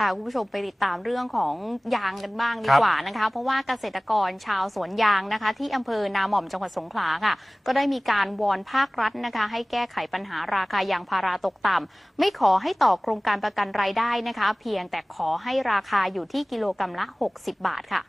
ค่ะคุณผู้ชมไปติดตามเรื่องของยางกันบ้างดีครับกว่านะคะ เพราะว่าเกษตรกรชาวสวนยางนะคะ ที่อำเภอนาหม่อมจังหวัดสงขลาค่ะ ก็ได้มีการวอนภาครัฐนะคะ ให้แก้ไขปัญหาราคายางพาราตกต่ำไม่ขอให้ต่อโครงการประกันรายได้นะคะ เพียงแต่ขอให้ราคาอยู่ที่กิโลกรรัมละ 60 บาทค่ะ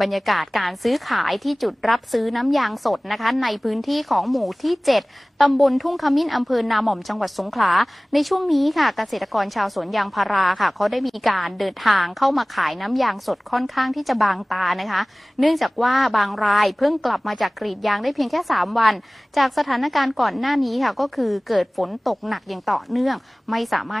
บรรยากาศการซื้อขายที่จุดรับซื้อน้ำยางสดนะคะ ในพื้นที่ของหมู่ที่ 7 ตำบลทุ่งขมิ้นอำเภอนาหม่อมจังหวัดสงขลา ในช่วงนี้ค่ะ เกษตรกรชาวสวนยางพาราค่ะเขาได้มีการเดินทางเข้ามาขายน้ำยางสดค่อนข้างที่จะบางตานะคะ เนื่องจากว่าบางรายเพิ่งกลับมาจากกรีดยางได้เพียงแค่ 3 วัน จากสถานการณ์ก่อนหน้านี้ค่ะก็คือเกิดฝนตกหนักอย่างต่อเนื่อง ไม่สามาร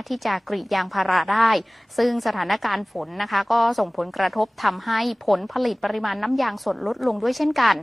ถที่จะกรีดยางพาราได้ ซึ่งสถานการณ์ฝนนะคะ ก็ส่งผลกระทบทำให้ผลผลิตปริมาณน้ำยางสดลดลงด้วยเช่นกัน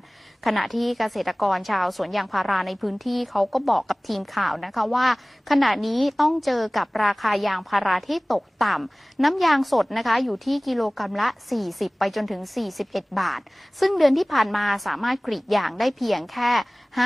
ขณะที่เกษตรกรชาวสวนยางพาราในพื้นที่เขาก็บอกกับทีมข่าวนะคะว่า ขณะนี้ต้องเจอกับราคายางพาราที่ตกต่ำน้ำยางสดนะคะอยู่ที่กิโลกรรัมละ 40 ไปจนถึง 41 บาท ซึ่งเดือนที่ผ่านมาสามารถกรีดยางได้เพียงแค่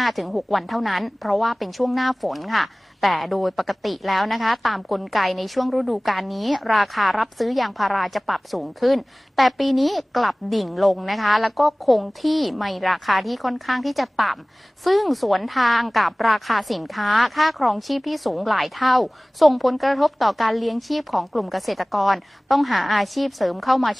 5-6 วันเท่านั้น เพราะว่าเป็นช่วงหน้าฝนค่ะ แต่โดยปกติแล้วนะคะ ตามกลไกในช่วงฤดูกาลนี้ ราคารับซื้อยางพาราจะปรับสูงขึ้น แต่ปีนี้กลับดิ่งลงนะคะ แล้วก็คงที่ไม่ราคาที่ค่อนข้างที่จะต่ำซึ่งสวนทางกับราคาสินค้าค่าครองชีพที่สูงหลายเท่า ส่งผลกระทบต่อการเลี้ยงชีพของกลุ่มเกษตรกร ต้องหาอาชีพเสริมเข้ามา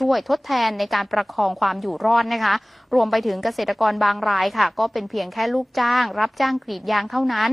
ช่วยทดแทนในการประคองความอยู่รอดนะคะ รวมไปถึงเกษตรกรบางรายค่ะ ก็เป็นเพียงแค่ลูกจ้าง รับจ้างกรีดยางเท่านั้น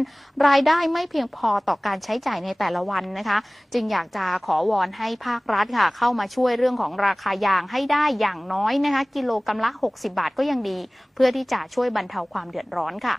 รายได้ไม่เพียงพอต่อการใช้จ่ายในแต่ละวันนะคะ จึงอยากจะขอวอนให้ภาครัฐค่ะ เข้ามาช่วยเรื่องของราคายางให้ได้อย่างน้อยนะคะ กิโลกรัมละ 60 บาทก็ยังดี เพื่อที่จะช่วยบรรเทาความเดือดร้อนค่ะ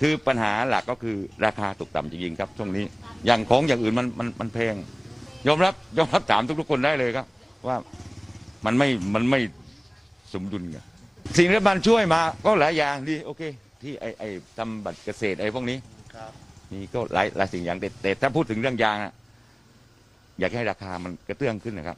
คือปัญหาหลักก็คือราคาตกต่ำจริงๆครับช่วงนี้ อย่างของอย่างอื่นมันมันมันแพง ยอมรับยอมรับถามทุกๆคนได้เลยครับ ว่ามันไม่มันไม่สมดุลกันสิ่งที่รัฐบาลช่วยมาก็หลายอย่างดีโอเค ที่ไอไอทำบัตรเกษตรไอพวกนี้มีก็หลายหลายสิ่งอย่างแต่แต่ถ้าพูดถึงเรื่องยางอะอยากให้ราคามันกระเตื้องขึ้นนะครับ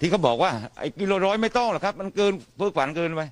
ที่เขาบอกว่าไอ้กิโลร้อยไม่ต้องหรอกครับ มันเกินเพื่อฝันเกินไป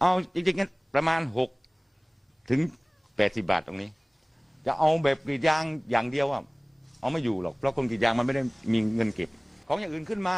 เอาจริงๆงั้นประมาณหกถึงแปดสิบาทตรงนี้ จะเอาแบบกรีดยางอย่างเดียวอะเอาไม่อยู่หรอกเพราะคนกรีดยางมันไม่ได้มีเงินเก็บ ของอย่างอื่นขึ้นมา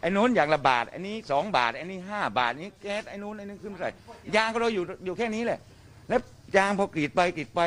ไอ้นู้นอย่างละบาทไอ้นี้สองบาทไอ้นี้ห้าบาทนี้แก๊สไอ้นู้นไอ้นี้ขึ้นเท่าไหร่ยางก็เราอยู่อยู่แค่นี้แหละ แล้วยางพอกรีดไปกรีดไป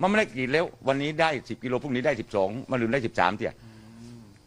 มันไม่ได้กรีดแล้ว วันนี้ได้สิบกิโลพรุ่งนี้ได้สิบสองมันลืมได้สิบสามเถี่ย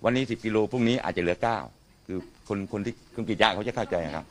วันนี้สิบกิโลพรุ่งนี้อาจจะเหลือเก้าคือคนคนที่คนกรีดยางเขาจะเข้าใจนะครับ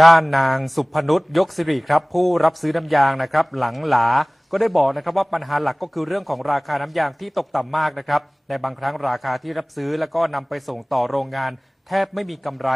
ด้านนางสุพนุษยกสิริครับ ผู้รับซื้อน้ำยางนะครับ หลังหลาก็ได้บอกนะครับว่าปัญหาหลักก็คือเรื่องของราคาน้ำยางที่ตกต่ำมากนะครับในบางครั้งราคาที่รับซื้อแล้วก็นำไปส่งต่อโรงงาน แทบไม่มีกำไร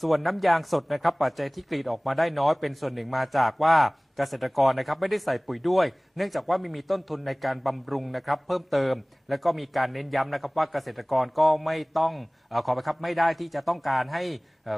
ส่วนน้ำยางสดนะครับ ปัจจัยที่กรีดออกมาได้น้อยเป็นส่วนหนึ่งมาจากว่า เกษตรกรนะครับไม่ได้ใส่ปุ๋ยด้วย เนื่องจากว่าไม่มีต้นทุนในการบำรุงนะครับเพิ่มเติม แล้วก็มีการเน้นย้ำนะครับว่าเกษตรกรก็ไม่ต้องอขอไปครับไม่ได้ที่จะต้องการให้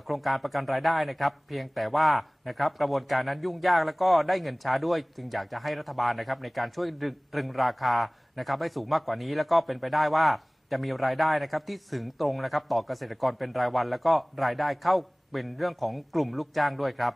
โครงการประกันรายได้นะครับ เพียงแต่ว่านะครับกระบวนการนั้นยุ่งยากแล้วก็ได้เงินช้าด้วย จึงอยากจะให้รัฐบาลนะครับในการช่วยตรึงราคานะครับให้สูงมากกว่านี้ แล้วก็เป็นไปได้ว่าจะมีรายได้นะครับที่ถึงตรงนะครับต่อเกษตรกรเป็นรายวัน แล้วก็รายได้เข้าเป็นเรื่องของกลุ่มลูกจ้างด้วยครับ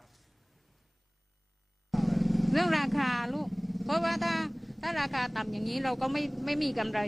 เรื่องราคาลูก เพราะว่าถ้าถ้าราคาต่ำอย่างนี้เราก็ไม่ไม่มีกำไร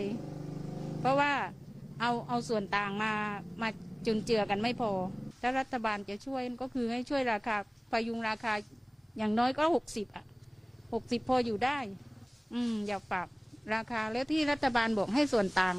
เพราะว่าเอาเอาส่วนต่างมามาจุนเจือกันไม่พอ ถ้ารัฐบาลจะช่วยก็คือให้ช่วยราคาพยุงราคาอย่างน้อยก็หกสิบอะหกสิบพออยู่ได้ อืม อยากปรับราคาแล้วที่รัฐบาลบอกให้ส่วนต่าง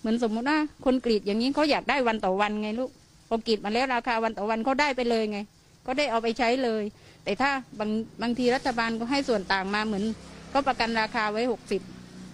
เหมือนสมมุติว่าคนกรีดอย่างนี้เขาอยากได้วันต่อวันไงลูกพอกรีดมาแล้วราคาวันต่อวันเขาได้ไปเลยไง ก็ได้เอาไปใช้เลย แต่ถ้าบางบางทีรัฐบาลก็ให้ส่วนต่างมาเหมือนก็ประกันราคาไว้หกสิบ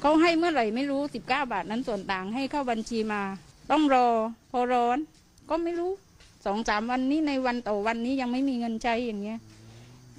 เขาให้เมื่อไหร่ไม่รู้สิบเก้าบาทนั้นส่วนต่างให้เข้าบัญชีมา ต้องรอ พอร้อน ก็ไม่รู้สองสามวันนี้ในวันต่อวันนี้ยังไม่มีเงินใช้อย่างเงี้ย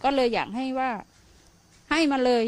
ก็เลยอยากให้ว่าให้มาเลย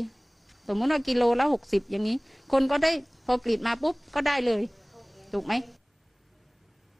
สมมติว่ากิโลละหกสิบอย่างนี้ คนก็ได้พอกรีดมาปุ๊บก็ได้เลย ถูกไหม